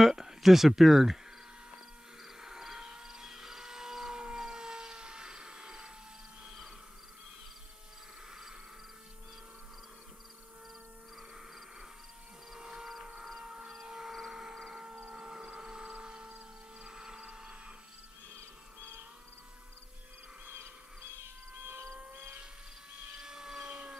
disappeared.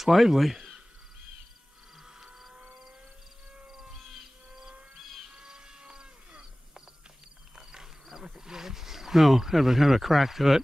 It's lively. That wasn't good. No, have a have a crack to it.